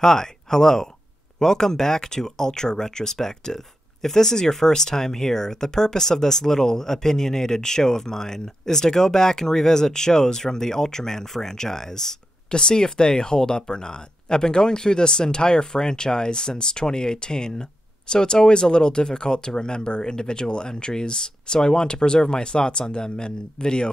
Hi, hello. Welcome back to Ultra Retrospective. If this is your first time here, the purpose of this little opinionated show of mine is to go back and revisit shows from the Ultraman franchise to see if they hold up or not. I've been going through this entire franchise since 2018, so it's always a little difficult to remember individual entries, so I want to preserve my thoughts on them in video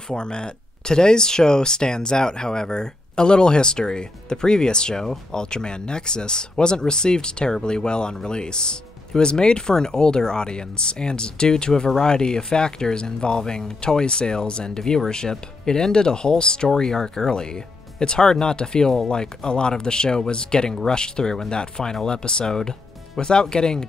format. Today's show stands out, however. A little history. The previous show, Ultraman Nexus, wasn't received terribly well on release. It was made for an older audience, and due to a variety of factors involving toy sales and viewership, it ended a whole story arc early. It's hard not to feel like a lot of the show was getting rushed through in that final episode. Without getting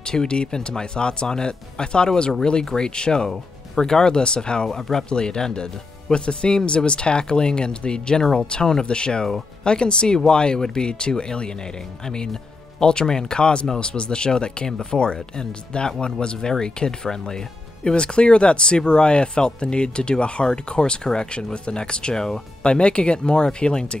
too deep into my thoughts on it, I thought it was a really great show, regardless of how abruptly it ended. With the themes it was tackling and the general tone of the show, I can see why it would be too alienating. I mean, Ultraman Cosmos was the show that came before it, and that one was very kid friendly. It was clear that Tsuburaya felt the need to do a hard course correction with the next show by making it more appealing to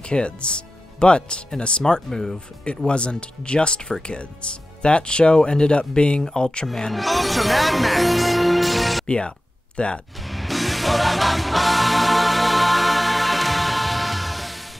kids. But, in a smart move, it wasn't just for kids. That show ended up being Ultraman. Ultraman Max! Yeah, that.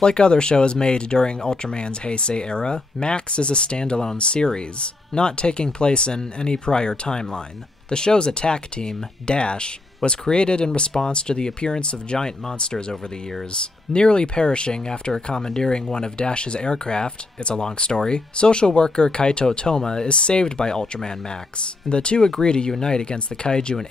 Like other shows made during Ultraman's Heisei era, Max is a standalone series, not taking place in any prior timeline. The show's attack team, Dash, was created in response to the appearance of giant monsters over the years. Nearly perishing after commandeering one of Dash's aircraft, it's a long story, social worker Kaito Toma is saved by Ultraman Max, and the two agree to unite against the kaiju and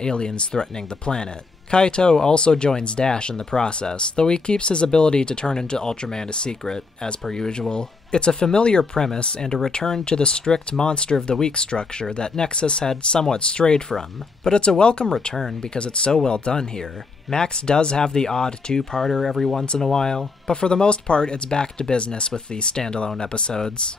aliens threatening the planet. Kaito also joins Dash in the process, though he keeps his ability to turn into Ultraman a secret, as per usual. It's a familiar premise and a return to the strict Monster of the Week structure that Nexus had somewhat strayed from, but it's a welcome return because it's so well done here. Max does have the odd two-parter every once in a while, but for the most part it's back to business with the standalone episodes.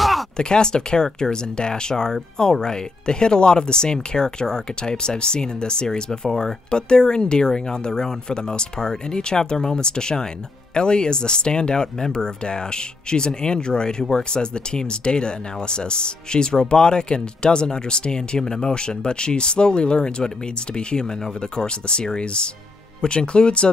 The cast of characters in Dash are alright. They hit a lot of the same character archetypes I've seen in this series before, but they're endearing on their own for the most part, and each have their moments to shine. Ellie is the standout member of Dash. She's an android who works as the team's data analysis. She's robotic and doesn't understand human emotion, but she slowly learns what it means to be human over the course of the series. Which includes a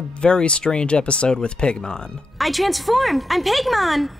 very strange episode with Pigmon. I transformed! I'm Pigmon!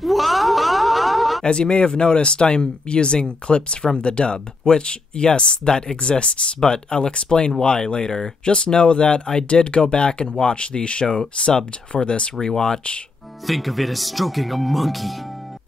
What? As you may have noticed, I'm using clips from the dub, which, yes, that exists, but I'll explain why later. Just know that I did go back and watch the show subbed for this rewatch. Think of it as stroking a monkey.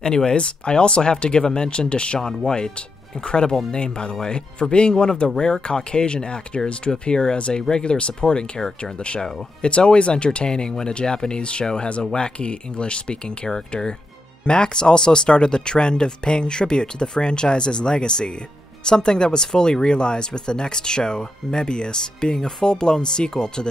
Anyways, I also have to give a mention to Sean White, incredible name by the way, for being one of the rare Caucasian actors to appear as a regular supporting character in the show. It's always entertaining when a Japanese show has a wacky English speaking character. Max also started the trend of paying tribute to the franchise's legacy, something that was fully realized with the next show, Mebius, being a full blown sequel to the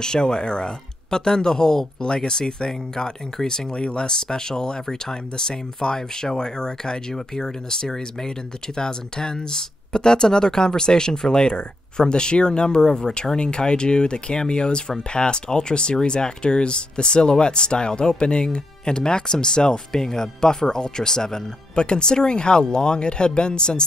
Showa era. But then the whole legacy thing got increasingly less special every time the same five Showa era kaiju appeared in a series made in the 2010s. But that's another conversation for later. From the sheer number of returning kaiju, the cameos from past Ultra Series actors, the silhouette styled opening, and Max himself being a buffer Ultra 7. But considering how long it had been since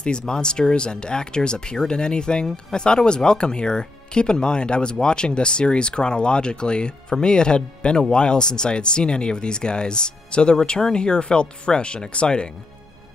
these monsters and actors appeared in anything, I thought it was welcome here. Keep in mind, I was watching this series chronologically. For me, it had been a while since I had seen any of these guys, so the return here felt fresh and exciting.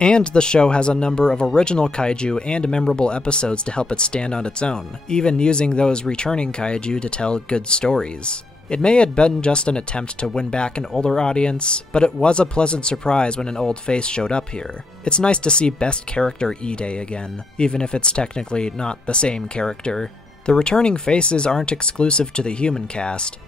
And the show has a number of original kaiju and memorable episodes to help it stand on its own, even using those returning kaiju to tell good stories. It may have been just an attempt to win back an older audience, but it was a pleasant surprise when an old face showed up here. It's nice to see best character Ide again, even if it's technically not the same character. The returning faces aren't exclusive to the human cast.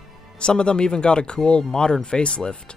Some of them even got a cool modern facelift.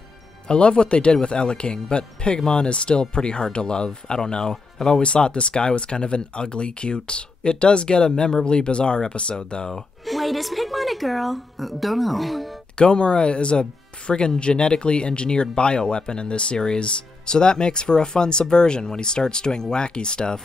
I love what they did with Eleking, but Pigmon is still pretty hard to love. I don't know. I've always thought this guy was kind of an ugly cute. It does get a memorably bizarre episode, though. Wait, is Pigmon a girl? Uh, don't know. Gomora is a friggin' genetically engineered bioweapon in this series, so that makes for a fun subversion when he starts doing wacky stuff.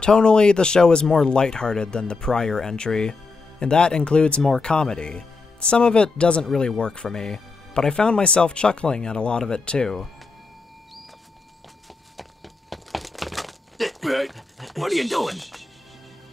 Tonally, the show is more lighthearted than the prior entry, and that includes more comedy. some of it doesn't really work for me, but I found myself chuckling at a lot of it too. What are you doing?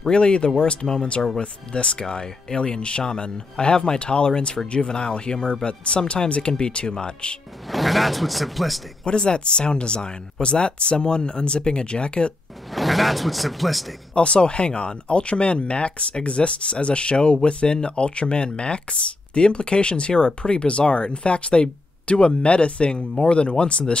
Really, the worst moments are with this guy, Alien Shaman. I have my tolerance for juvenile humor, but sometimes it can be too much. And that's what's simplistic. What is that sound design? Was that someone unzipping a jacket? And that's what's simplistic. Also, hang on, Ultraman Max exists as a show within Ultraman Max? The implications here are pretty bizarre. In fact, they do a meta thing more than once in this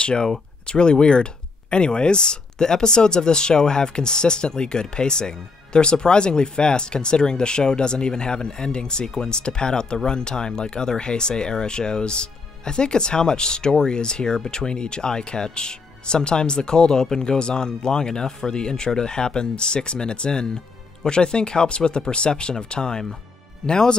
show. It's really weird. Anyways, the episodes of this show have consistently good pacing. They're surprisingly fast considering the show doesn't even have an ending sequence to pad out the runtime like other Heisei era shows. I think it's how much story is here between each eye catch. Sometimes the cold open goes on long enough for the intro to happen six minutes in, which I think helps with the perception of time. Now is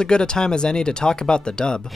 as good a time as any to talk about the dub.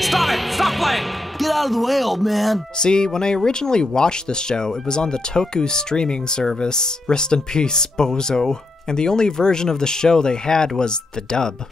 Stop it! Stop playing! Get out of the way, old man. See, when I originally watched this show, it was on the Toku streaming service. Rest in peace, Bozo. And the only version of the show they had was the dub.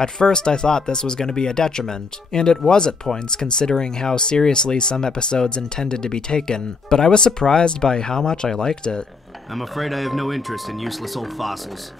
At first, I thought this was going to be a detriment, and it was at points considering how seriously some episodes intended to be taken, but I was surprised by how much I liked it. I'm afraid I have no interest in useless old fossils.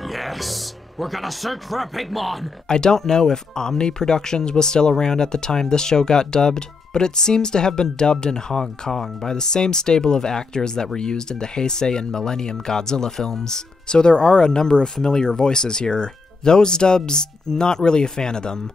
Yes! We're gonna search for a Pigmon! I don't know if Omni Productions was still around at the time this show got dubbed, but it seems to have been dubbed in Hong Kong by the same stable of actors that were used in the Heisei and Millennium Godzilla films. So there are a number of familiar voices here, those dubs, not really a fan of them.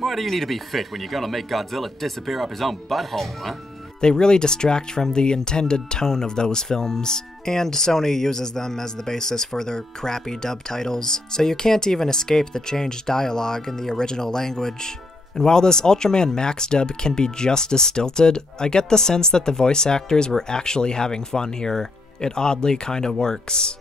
Why do you need to be fit when you're gonna make Godzilla disappear up his own butthole, huh? They really distract from the intended tone of those films. And Sony uses them as the basis for their crappy dub titles, so you can't even escape the changed dialogue in the original language. And while this Ultraman Max dub can be just as stilted, I get the sense that the voice actors were actually having fun here. It oddly kinda works.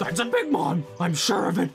That's a Pigmon! I'm sure of it!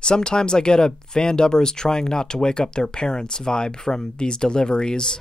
Sometimes I get a fan dubbers trying not to wake up their parents vibe from these deliveries.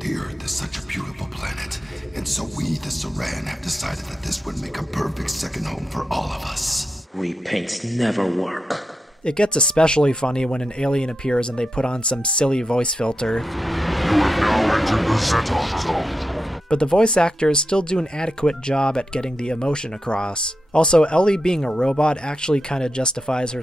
The Earth is such a beautiful planet, and so we, the Saran, have decided that this would make a perfect second home for all of us. Repaints never work. It gets especially funny when an alien appears and they put on some silly voice filter. You have now entered the Zetton Zone. But the voice actors still do an adequate job at getting the emotion across. Also, Ellie being a robot actually kind of justifies her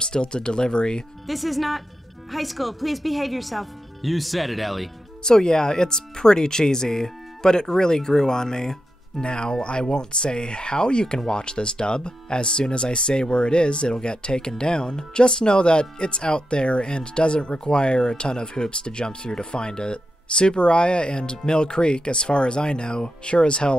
stilted delivery. This is not high school. Please behave yourself. You said it, Ellie. So yeah, it's pretty cheesy, but it really grew on me. Now, I won't say how you can watch this dub. As soon as I say where it is, it'll get taken down. Just know that it's out there and doesn't require a ton of hoops to jump through to find it. Tsuburaya and Mill Creek, as far as I know, sure as hell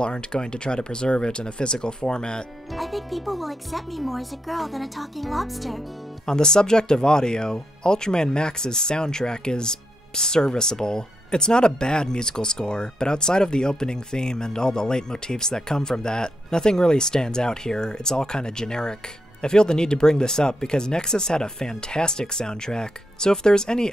aren't going to try to preserve it in a physical format. I think people will accept me more as a girl than a talking lobster. On the subject of audio, Ultraman Max's soundtrack is serviceable. It's not a bad musical score, but outside of the opening theme and all the leitmotifs that come from that, nothing really stands out here. It's all kind of generic. I feel the need to bring this up because Nexus had a fantastic soundtrack, so if there's any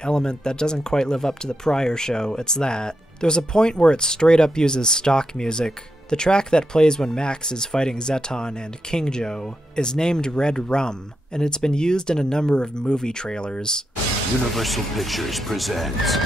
element that doesn't quite live up to the prior show, it's that. There's a point where it straight up uses stock music. The track that plays when Max is fighting Zetton and King Joe is named Red Rum, and it's been used in a number of movie trailers. Universal Pictures presents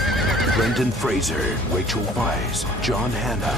Brendan Fraser, Rachel Weisz, John Hannah.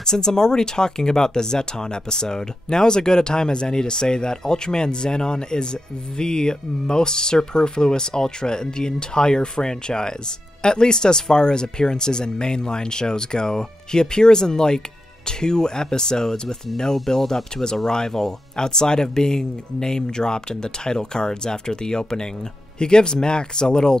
Since I'm already talking about the Zetton episode, now is as good a time as any to say that Ultraman Zenon is the most superfluous Ultra in the entire franchise. At least as far as appearances in mainline shows go. He appears in like two episodes with no build up to his arrival, outside of being name dropped in the title cards after the opening. He gives Max a little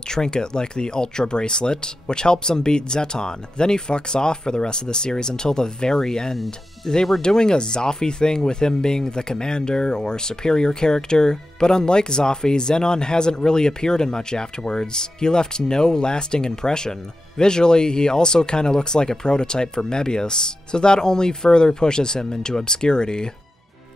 trinket like the Ultra Bracelet, which helps him beat Zetton. Then he fucks off for the rest of the series until the very end. They were doing a Zoffy thing with him being the commander or superior character, but unlike Zoffy, Zenon hasn't really appeared in much afterwards. He left no lasting impression. Visually, he also kinda looks like a prototype for Mebius, so that only further pushes him into obscurity.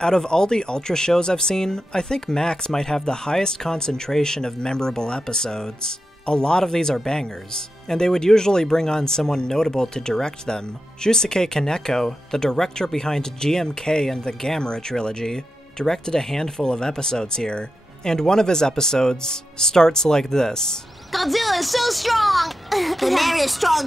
Out of all the Ultra shows I've seen, I think Max might have the highest concentration of memorable episodes. A lot of these are bangers, and they would usually bring on someone notable to direct them. Shusuke Kaneko, the director behind GMK and the Gamera trilogy, directed a handful of episodes here, and one of his episodes starts like this. Godzilla is so strong! mayor is strong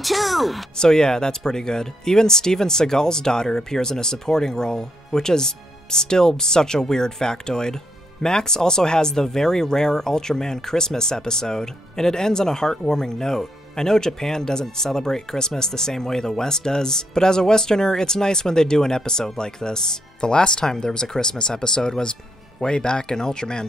too! So yeah, that's pretty good. Even Steven Seagal's daughter appears in a supporting role, which is still such a weird factoid. Max also has the very rare Ultraman Christmas episode, and it ends on a heartwarming note. I know Japan doesn't celebrate Christmas the same way the West does, but as a Westerner, it's nice when they do an episode like this. The last time there was a Christmas episode was way back in Ultraman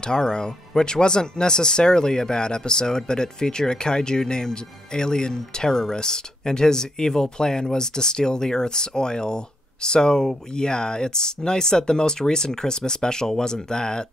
Taro, which wasn't necessarily a bad episode, but it featured a kaiju named Alien Terrorist, and his evil plan was to steal the Earth's oil. So, yeah, it's nice that the most recent Christmas special wasn't that.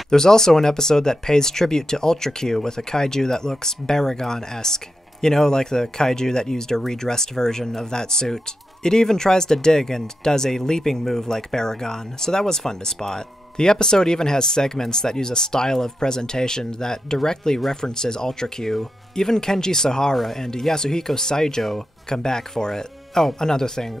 There's also an episode that pays tribute to Ultra Q with a kaiju that looks Baragon esque. You know, like the kaiju that used a redressed version of that suit. It even tries to dig and does a leaping move like Baragon, so that was fun to spot. The episode even has segments that use a style of presentation that directly references Ultra Q. Even Kenji Sahara and Yasuhiko Saijo come back for it. Oh, another thing.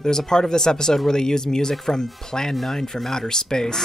There's a part of this episode where they use music from Plan 9 from Outer Space.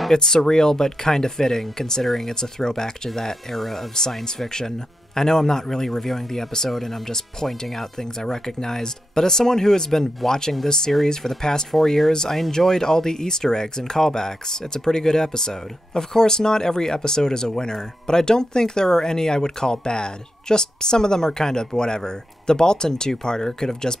It's surreal but kinda fitting, considering it's a throwback to that era of science fiction. I know I'm not really reviewing the episode and I'm just pointing out things I recognized, but as someone who has been watching this series for the past four years, I enjoyed all the Easter eggs and callbacks. It's a pretty good episode. Of course, not every episode is a winner, but I don't think there are any I would call bad. Just some of them are kind of whatever. The Baltan two parter could have just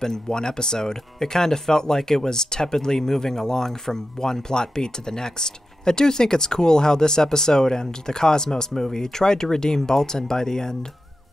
been one episode. It kind of felt like it was tepidly moving along from one plot beat to the next. I do think it's cool how this episode and the Cosmos movie tried to redeem Baltan by the end.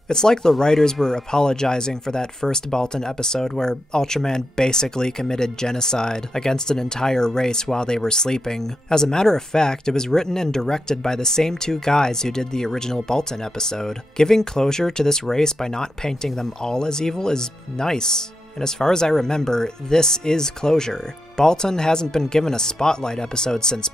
It's like the writers were apologizing for that first Baltan episode where Ultraman basically committed genocide against an entire race while they were sleeping. As a matter of fact, it was written and directed by the same two guys who did the original Baltan episode. Giving closure to this race by not painting them all as evil is nice. And as far as I remember, this is closure. Baltan hasn't been given a spotlight episode since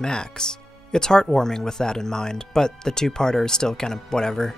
Max. It's heartwarming with that in mind, but the two-parter is still kind of whatever.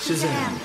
Shazam!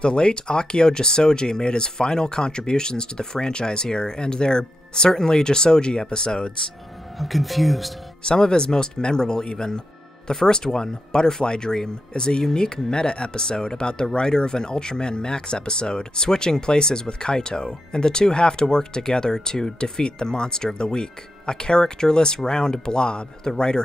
The late Akio Jisoji made his final contributions to the franchise here, and they're certainly Jisoji episodes. I'm confused. Some of his most memorable, even. The first one, Butterfly Dream, is a unique meta episode about the writer of an Ultraman Max episode switching places with Kaito, and the two have to work together to defeat the monster of the week. A characterless round blob the writer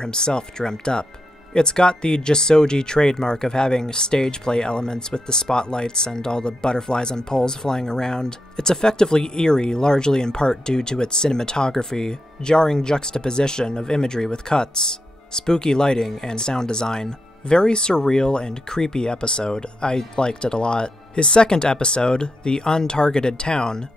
himself dreamt up. It's got the Jisoji trademark of having stage play elements with the spotlights and all the butterflies on poles flying around. It's effectively eerie, largely in part due to its cinematography, jarring juxtaposition of imagery with cuts, spooky lighting, and sound design. Very surreal and creepy episode. I liked it a lot. His second episode, The Untargeted Town,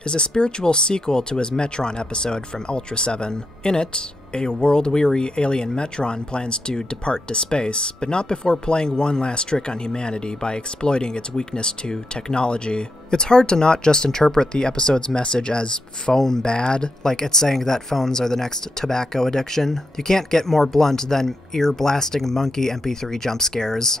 is a spiritual sequel to his Metron episode from Ultra 7. In it, a world-weary alien Metron plans to depart to space, but not before playing one last trick on humanity by exploiting its weakness to technology. It's hard to not just interpret the episode's message as phone bad, like it's saying that phones are the next tobacco addiction. You can't get more blunt than ear-blasting monkey MP3 jump scares.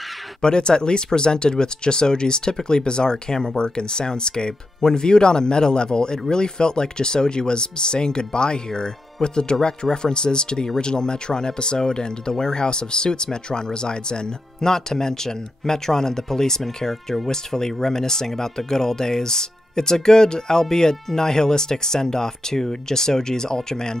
But it's at least presented with Jisoji's typically bizarre camera work and soundscape. When viewed on a meta level, it really felt like Jisoji was saying goodbye here, with the direct references to the original Metron episode and the warehouse of suits Metron resides in. Not to mention, Metron and the policeman character wistfully reminiscing about the good old days. It's a good, albeit nihilistic send-off to Jisoji's Ultraman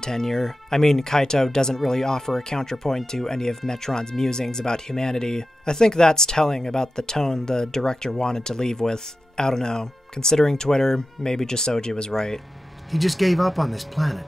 tenure. I mean, Kaito doesn't really offer a counterpoint to any of Metron's musings about humanity. I think that's telling about the tone the director wanted to leave with. I don't know. Considering Twitter, maybe Jisoji was right. He just gave up on this planet.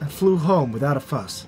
And flew home without a fuss.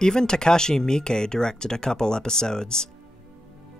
Even Takashi Miike directed a couple episodes.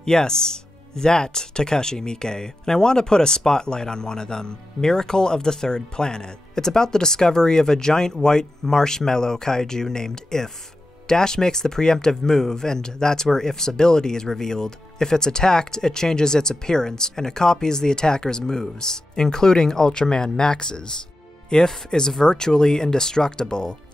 Yes, that Takashi Miike, and I want to put a spotlight on one of them Miracle of the Third Planet. It's about the discovery of a giant white marshmallow kaiju named If. Dash makes the preemptive move, and that's where If's ability is revealed. If it's attacked, it changes its appearance, and it copies the attacker's moves, including Ultraman Max's. If is virtually indestructible.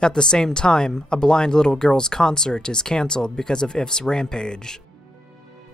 At the same time, a blind little girl's concert is cancelled because of If's rampage.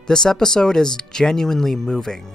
This episode is genuinely moving.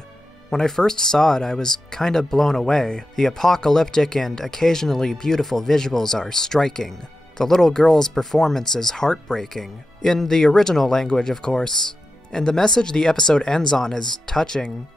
When I first saw it, I was kinda blown away. The apocalyptic and occasionally beautiful visuals are striking. The little girl's performance is heartbreaking. In the original language, of course. And the message the episode ends on is touching.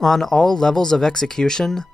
On all levels of execution,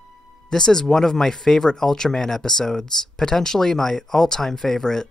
this is one of my favorite Ultraman episodes, potentially my all time favorite.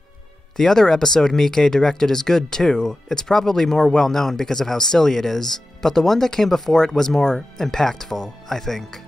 The other episode Miike directed is good too, it's probably more well known because of how silly it is, but the one that came before it was more impactful, I think.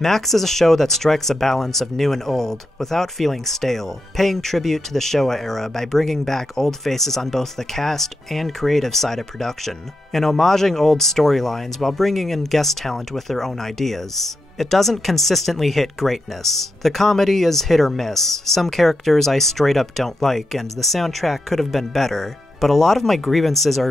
Max is a show that strikes a balance of new and old without feeling stale, paying tribute to the Showa era by bringing back old faces on both the cast and creative side of production, and homaging old storylines while bringing in guest talent with their own ideas. It doesn't consistently hit greatness. The comedy is hit or miss, some characters I straight up don't like, and the soundtrack could have been better, but a lot of my grievances are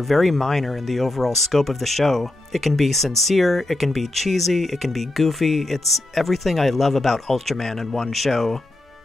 very minor in the overall scope of the show. It can be sincere, it can be cheesy, it can be goofy, it's everything I love about Ultraman in one show.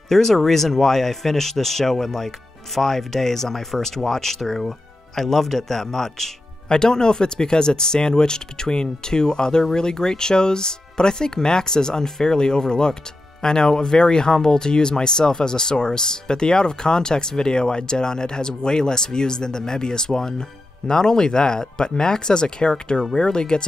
There's a reason why I finished this show in like five days on my first watch through. I loved it that much. I don't know if it's because it's sandwiched between two other really great shows, but I think Max is unfairly overlooked. I know, very humble to use myself as a source, but the out of context video I did on it has way less views than the Mebius one. Not only that, but Max as a character rarely gets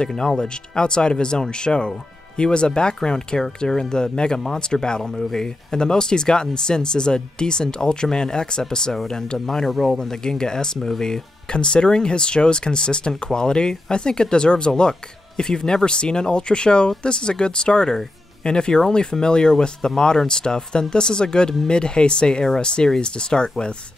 acknowledged outside of his own show. He was a background character in the Mega Monster Battle movie, and the most he's gotten since is a decent Ultraman X episode and a minor role in the Ginga S movie. Considering his show's consistent quality, I think it deserves a look. If you've never seen an Ultra show, this is a good starter. And if you're only familiar with the modern stuff, then this is a good mid Heisei era series to start with.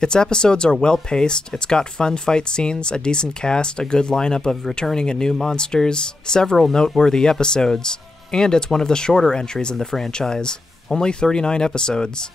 Its episodes are well paced, it's got fun fight scenes, a decent cast, a good lineup of returning and new monsters, several noteworthy episodes, and it's one of the shorter entries in the franchise. Only 39 episodes.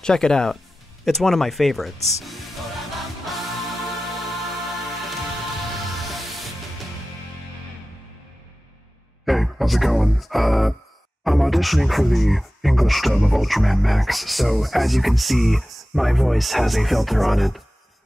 Check it out. It's one of my favorites. How's it going? Uh, I'm auditioning for the English dub of Ultraman Max, so as you can see, my voice has a filter on it.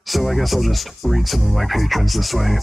So I guess I'll just read some of my patrons this way.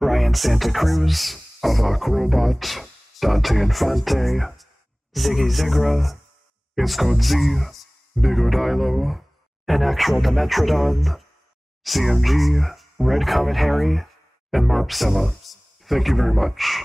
Ryan Santa Cruz, Avak Robot, Dante Infante, Ziggy Zigra, Iscode Z, Big Odilo, An Actual Demetrodon, CMG, Red Comet Harry, and Marpsilla. Thank you very much.